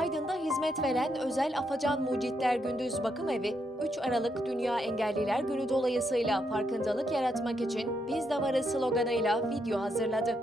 Aydın'da hizmet veren özel Afacan Mucitler Gündüz Bakım Evi, 3 Aralık Dünya Engelliler Günü dolayısıyla farkındalık yaratmak için Biz de Varız sloganıyla video hazırladı.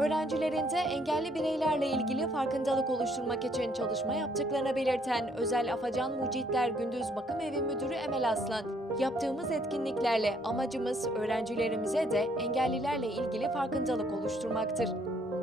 Öğrencilerinde engelli bireylerle ilgili farkındalık oluşturmak için çalışma yaptıklarını belirten Özel Afacan Mucitler Gündüz Bakım Evi Müdürü Emel Aslan, yaptığımız etkinliklerle amacımız öğrencilerimize de engellilerle ilgili farkındalık oluşturmaktır.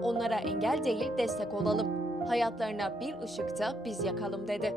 Onlara engel değil destek olalım. Hayatlarına bir ışıkta biz yakalım dedi.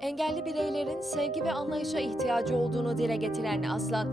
Engelli bireylerin sevgi ve anlayışa ihtiyacı olduğunu dile getiren Aslan,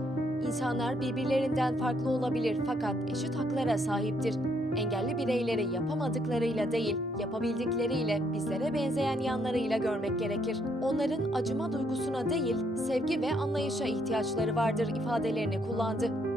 insanlar birbirlerinden farklı olabilir fakat eşit haklara sahiptir. Engelli bireyleri yapamadıklarıyla değil, yapabildikleriyle bizlere benzeyen yanlarıyla görmek gerekir. Onların acıma duygusuna değil, sevgi ve anlayışa ihtiyaçları vardır ifadelerini kullandı.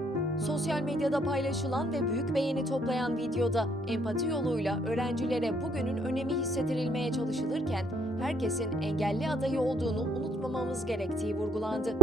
Sosyal medyada paylaşılan ve büyük beğeni toplayan videoda empati yoluyla öğrencilere bugünün önemi hissettirilmeye çalışılırken herkesin engelli adayı olduğunu unutmamamız gerektiği vurgulandı.